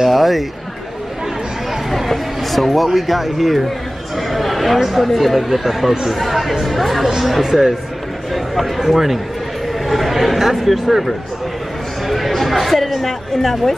Yeah. So what we got here? See if I can get the focus. It says, warning. Ask your servers. Said it in that in that voice.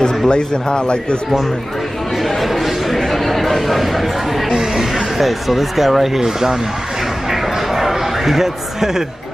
It's blazing hot like this woman. Okay, so this guy right here, Johnny. He had said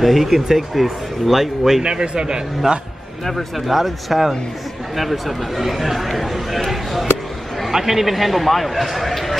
that he can take this lightweight, Never said that. not Never said that. not a challenge. Never said that. I can't even handle miles.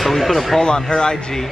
So we put a poll on her IG.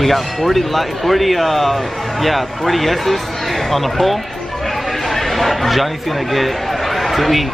We got 40 li 40 uh yeah, 40 yeses on the poll. Johnny's gonna get to eat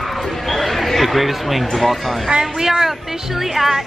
the greatest wings of all time. And we are officially at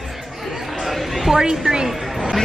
43.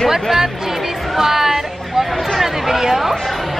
What's up, JV Squad? Welcome to another video.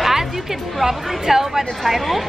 As you can probably tell by the title,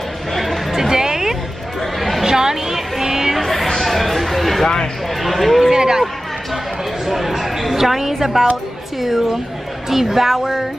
today Johnny is Dying. he's gonna die. Johnny is about to devour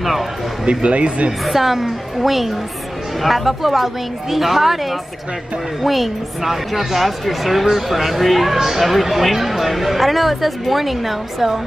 No. Be blazing. some wings at Buffalo Wild Wings, the Not- Not hottest the correct word. wings. Not you have to ask your server for every every wing. Like, I don't know, it says warning though, so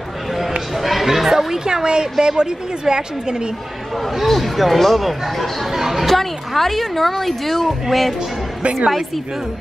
so we can't wait. Babe, what do you think his reaction is gonna be? He's gonna love them. Johnny, how do you normally do with Finger spicy foods?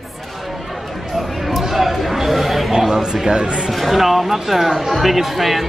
He loves it, guys. you know, I'm not the biggest fan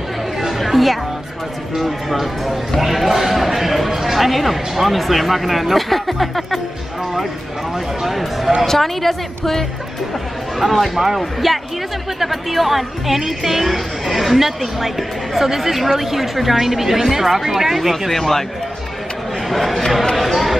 Yeah. Of foods, but I hate them. Honestly, I'm not gonna. No cap. Like, I don't like. I don't like spice. Johnny doesn't put I don't like mild. yeah, he doesn't put the Tapatío on anything. Nothing. Like so this is really huge for Johnny to be doing this for you like the guys. week- So I'm like,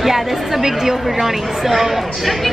Yeah, this is a big deal for Johnny. So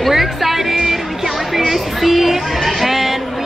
we're excited. We can't wait for you guys to see. And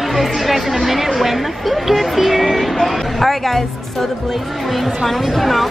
we will see you guys in a minute when the food gets here. Alright guys, so the blazing wings finally came out.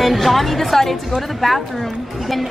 And Johnny decided to go to the bathroom. And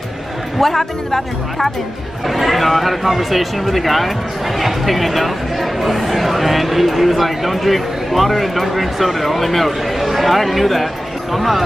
what happened in the bathroom? What happened? You know, I had a conversation with a guy, taking it down, and he, he was like, "Don't drink water and don't drink soda, only milk." I already knew that, so I'm uh,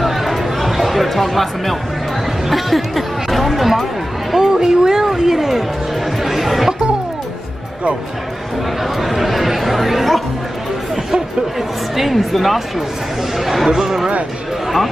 gonna get a tall glass of milk. Tell him to mind. Oh, he will eat it. Oh, go. It stings the nostrils. Live on the ranch. Huh?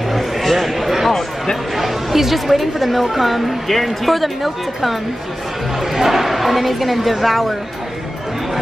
Yeah. Oh, that, he's just waiting for the milk come. guaranteed. For the milk to come. And then he's gonna devour.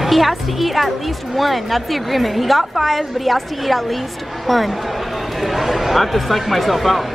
He has to eat at least one. That's the agreement. He got five, but he has to eat at least one. I have to psych myself out.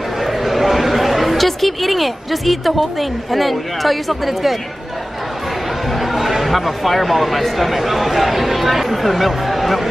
Just keep eating it. Just eat the whole thing and oh, then Oh, yeah. tell yourself that it's good. I have a fireball in my stomach. For milk. Milk.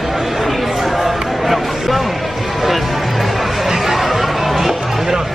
Milk. Good. Leave it on.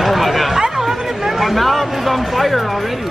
oh my god. I don't have enough memory. My mouth is on fire already.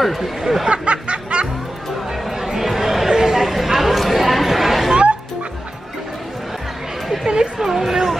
Worse. He finished the whole milk.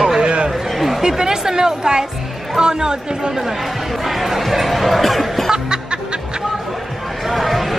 Oh yeah. He finished the milk, guys. Oh no, there's a little bit left.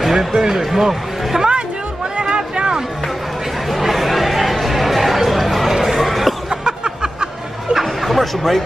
You didn't finish it. Come on. Come on, dude. One and a half down. commercial break.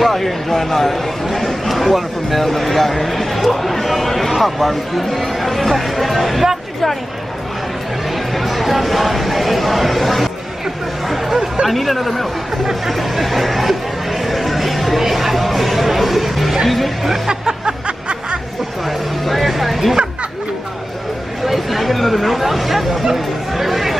We're out here enjoying our wonderful meal that we got here. Hot barbecue. Dr. Johnny. I need another milk. Excuse me? Can I get another milk?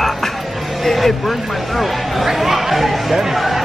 Ah, it, it burns my throat. Oh,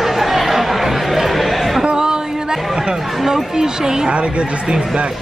you hear that? Loki I shade. had to get Justine back.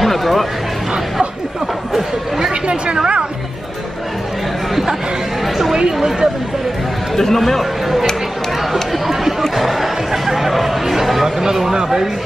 I'm gonna throw up. You're gonna turn around. the way he looked up and said it. There's no milk. Knock another one out, baby.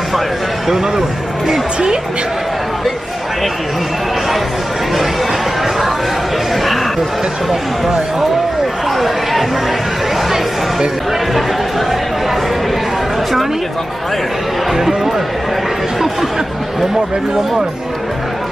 On fire. Do another one. Your teeth? Thank you. Ketchup off the fry. Johnny? It's on fire. One. one more, baby, one more.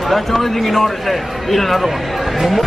That's the only thing you know how to say. Eat another one. One more.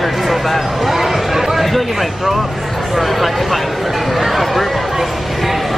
hurts so bad. I feel like if I throw up, or if I, if I, if I burp,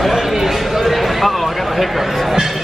uh-oh, I got the hiccups.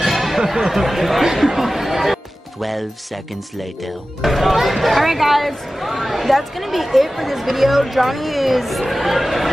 12 seconds later. Alright guys, that's gonna be it for this video. Johnny is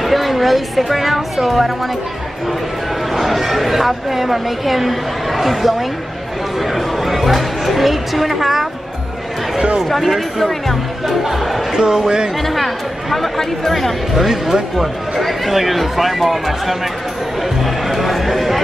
feeling really sick right now, so I don't want to have him or make him keep going. He ate two and a half. Johnny, how do you feel right now? Two wings. And a half. How, how do you feel right now? At least lick one. I feel like there's a fireball in my stomach.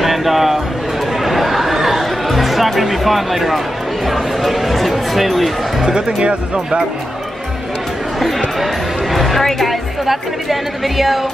And, uh, it's not gonna be fun later on. To say the least. It's a good thing he has his own bathroom. Alright guys, so that's gonna be the end of the video.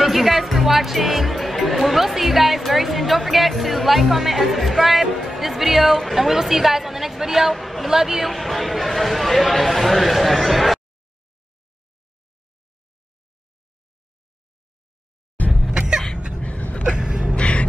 Thank you guys for watching. We will see you guys very soon. Don't forget to like, comment, and subscribe this video. And we will see you guys on the next video. We love you.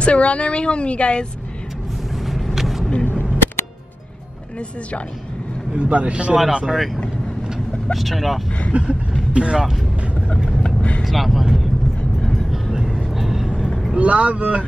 so we're on our way home, you guys. And this is Johnny. He's about to Turn the light off, himself. hurry. Just turn it off. turn it off. It's not fun. Lava.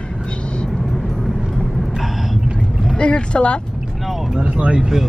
It hurts to laugh. No, Let us know how you feel.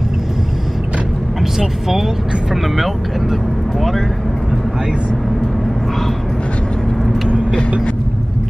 I'm so full from the milk and the water. And Ice.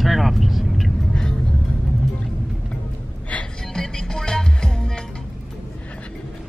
Turn it off.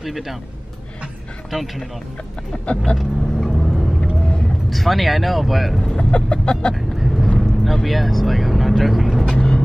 Leave it down. Don't turn it on. It's funny, I know, but no BS. Like I'm not joking.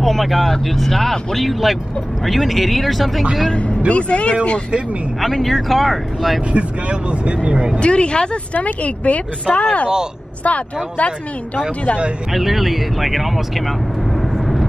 Oh my god, dude, stop! What are you like? Are you an idiot or something, dude? Dude, He's this guy almost hit me. I'm in your car. Like, This guy almost hit me right now. Dude, he has a stomach ache, babe. It's not my Stop. fault. Stop. Don't. almost That's got- mean. Don't do that. I literally it, like it almost came out,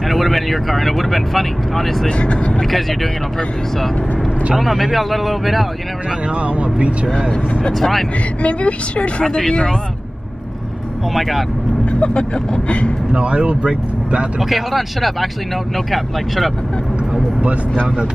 and it would have been in your car, and it would have been funny, honestly, because you're doing it on purpose. So I don't know. Maybe I'll let a little bit out. You never Johnny, know. I'm gonna beat your ass. It's fine. Maybe we should for the After you views. throw up. Oh my god. No, I will break the bathroom. Okay, hold on. Shut up. Actually, no, no cap. Like, shut up, I will bust down that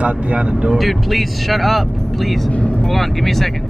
Tatiana door. dude. Please shut up. Please. Hold on. Give me a second.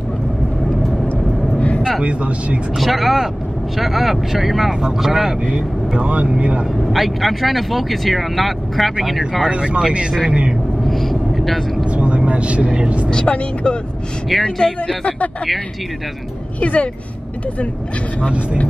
Shut up. Squeeze those cheeks. Shut up. Shut up. Shut your mouth. Stop Shut crying, up. dude. Go on, mira. I, I'm trying to focus here on not crapping in your Why car. does it Like, smell give like me a shit in second. here? It doesn't. It smells like mad shit in here. Just think. Johnny goes. Guaranteed it doesn't. doesn't. Guaranteed it doesn't. He said it doesn't. Not just think.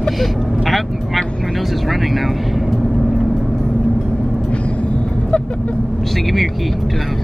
I have my my nose is running now. Just give me your key to the house.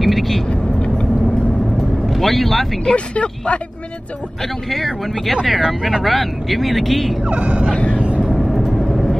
Give me the key. Why are you laughing? We're still five minutes away. I don't care. When we get there, I'm gonna run. Give me the key.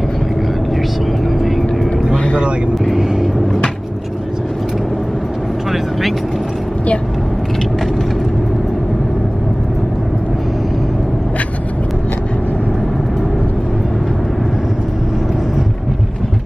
Oh my god, you're so annoying, dude. You want to go to like a Which one is the pink? Yeah.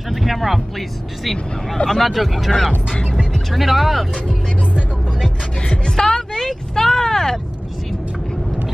Turn the camera off, please. Justine, I'm not joking. Turn it off.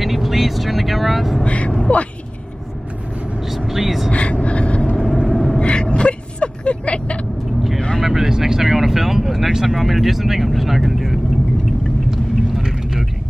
Can you please turn the camera off? Why? Just please. But it's so good right now. Okay, I'll remember this next time you want to film. The next time you want me to do something, I'm just not gonna do it. I'm not even joking.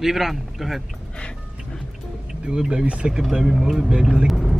Leave it on. Go ahead. Do it, baby. Sick it, baby. Move it, baby. Lick.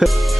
Ha ha ha.